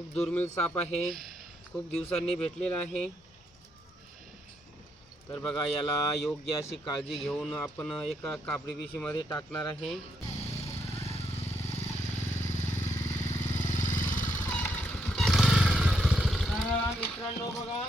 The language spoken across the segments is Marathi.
खूप दुर्मिळ साप आहे. खूप दिवसांनी भेटलेला आहे. तर बघा याला योग्य अशी काळजी घेऊन आपण एका कापडी पिशीमध्ये टाकणार आहे. मित्रांनो बघा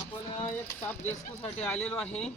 आपण एक साप रेस्क्यूसाठी आलेलो आहे.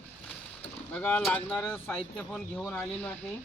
बघा लागणारं साहित्य पण घेऊन आलेलो आहे.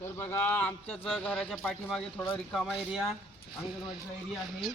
तर बघा आमच्याच घराच्या पाठीमागे थोडा रिकामा एरिया. अंगणवाडीचा एरिया आहे.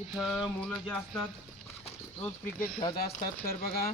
इथं मुलं जे असतात रोज क्रिकेट खेळत असतात. तर बघा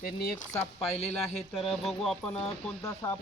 त्यांनी एक साप पाहिलेला आहे. तर बघू आपण कोणता साप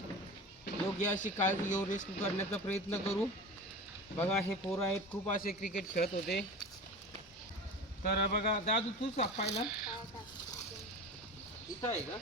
योग्य अशी काळजी घेऊन रेस्क्यू करण्याचा प्रयत्न करू. बघा हे पोरं आहेत. खूप असे क्रिकेट खेळत होते. तर बघा दादू तू साप पाहिला? इथं आहे का?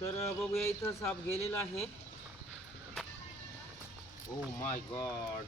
तर बघूया इथं साप गेलेला आहे. ओ माय गॉड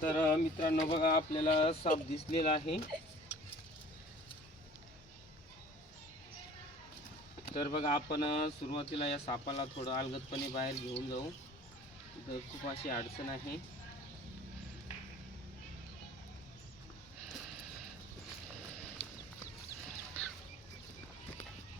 तर मित्रांनो बघा आपल्याला साप दिसलेला आहे. तर बघा आपण सुरुवातीला या सापाला थोडं अलगदपणे बाहेर घेऊन जाऊ. इथं खूप अशी अडचण आहे.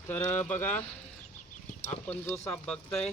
तर बघा आपण जो साप बघताय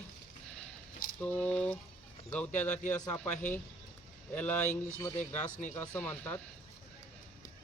तो गवत्या जातीचा साप आहे. याला इंग्लिशमध्ये ग्रास स्नेक असं म्हणतात.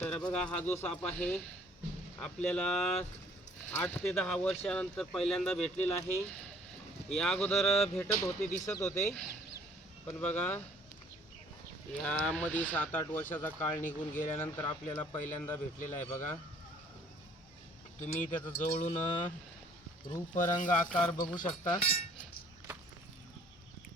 तर बघा हा जो साप आहे आपल्याला आठ ते दहा वर्षानंतर पहिल्यांदा भेटलेला आहे. या अगोदर भेटत होते दिसत होते. पण बघा यामध्ये सात आठ वर्षाचा काळ निघून गेल्यानंतर आपल्याला पहिल्यांदा भेटलेला आहे बघा. तुम्ही त्याचं जवळून रूपरंग रूप रंग आकार बघू शकता.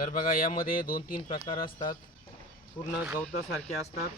तर बघा यामध्ये दोन तीन प्रकार असतात. पूर्ण गवतासारखे असतात.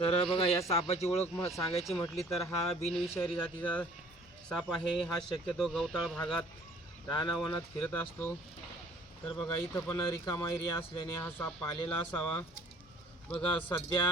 तर बघा या सापाची ओळख म सांगायची म्हटली तर हा बिनविषारी जातीचा साप आहे. हा शक्यतो गवताळ भागात रानावनात फिरत असतो. तर बघा इथं पण रिकामा एरिया असल्याने हा साप पालेला असावा. बघा सध्या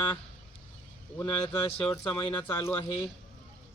उन्हाळ्याचा शेवटचा महिना चालू आहे.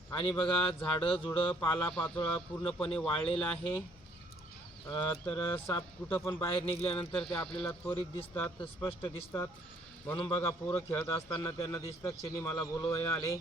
आणि बघा झाडं झुडं पाला पाचोळा पूर्णपणे वाळलेला आहे. तर साप कुठं पण बाहेर निघाल्यानंतर ते आपल्याला त्वरित दिसतात स्पष्ट दिसतात. म्हणून बघा पोरं खेळत असताना त्यांना दिसतात क्षणी मला बोलवायला आले.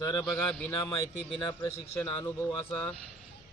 तर बघा बिना माहिती बिना प्रशिक्षण अनुभव असा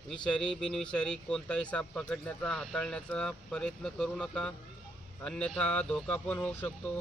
विषारी बिनविषारी कोणताही साप पकडण्याचा हाताळण्याचा प्रयत्न करू नका. अन्यथा धोका पण होऊ शकतो.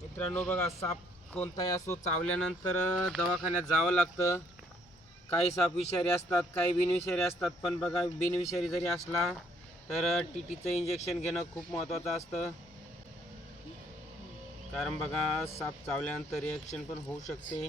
मित्रांनो बघा साप कोणताही असो चावल्यानंतर दवाखान्यात जावं लागतं. काही साप विषारी असतात काही बिनविषारी असतात पण बघा बिनविषारी जरी असला तर टी टीचं इंजेक्शन घेणं खूप महत्त्वाचं असतं. कारण बघा साप चावल्यानंतर रिॲक्शन पण होऊ शकते.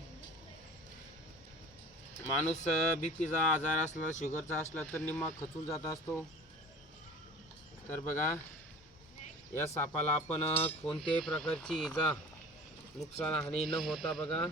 माणूस बी पीचा आजार असला शुगरचा असला तर निम्मा खचून जात असतो. तर बघा या सापाला आपण कोणत्याही प्रकारची इजा नुकसान हानी न होता बघा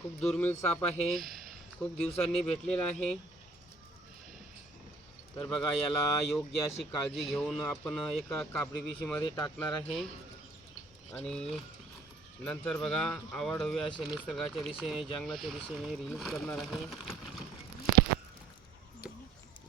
खूप दुर्मिळ साप आहे. खूप दिवसांनी भेटलेला आहे. तर बघा याला योग्य अशी काळजी घेऊन आपण एका कापडी पिशीमध्ये टाकणार आहे. आणि नंतर बघा आवड हवी असे निसर्गाच्या दिशेने जंगलाच्या दिशेने रिलीज करणार आहे.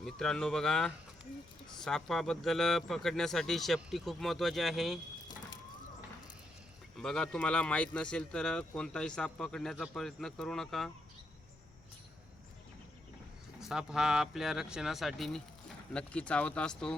मित्रांनो बघा सापाबद्दल पकडण्यासाठी शेफ्टी खूप महत्त्वाची आहे. बघा तुम्हाला माहीत नसेल तर कोणताही साप पकडण्याचा प्रयत्न करू नका. साप हा आपल्या रक्षणासाठी नक्की चावत असतो.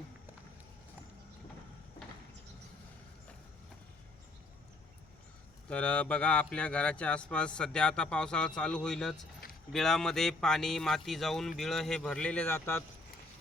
तर बघा आपल्या घराच्या आसपास सध्या आता पावसाळा चालू होईलच. बिळामध्ये पाणी माती जाऊन बिळं हे भरलेले जातात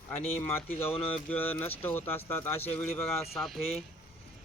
आणि माती जाऊन बिळं नष्ट होत असतात. अशा वेळी बघा साप हे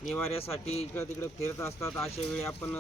निवाऱ्यासाठी इकडं तिकडं फिरत असतात. अशा वेळी आपण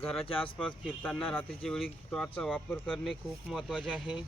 घराच्या आसपास फिरताना रात्रीच्या वेळी टॉर्चचा वापर करणे खूप महत्त्वाचे आहे.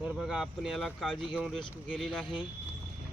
तर बघा आपण याला काळजी घेऊन रेस्क्यू केलेला आहे.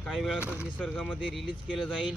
काही वेळातच निसर्गामध्ये रिलीज केलं जाईल.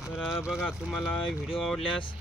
तर बघा तुम्हाला व्हिडिओ आवडल्यास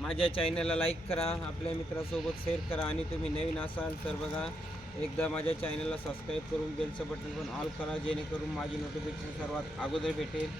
माझ्या चॅनलला लाईक करा आपल्या मित्रासोबत शेअर करा आणि तुम्ही नवीन असाल तर बघा एकदा माझ्या चॅनलला सबस्क्राईब करून बेलचं बटन पण ऑल करा जेणेकरून माझी नोटिफिकेशन सर्वात अगोदर भेटेल.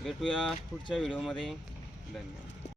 भेटूया पुढच्या व्हिडिओमध्ये धन्यवाद.